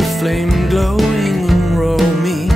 flame glowing, unroll me,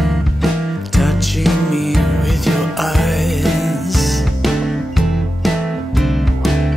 touching me with your eyes.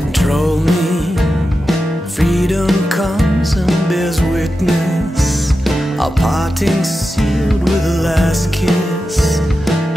Control me, freedom comes and bears witness. Our parting sealed with a last kiss.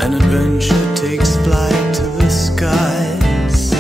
An adventure takes flight to the skies.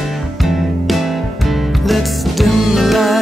Let's dim the lights.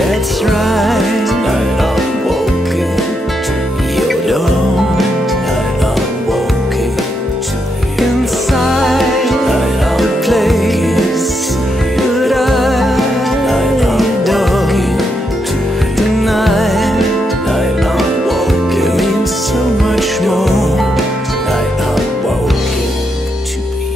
That's right.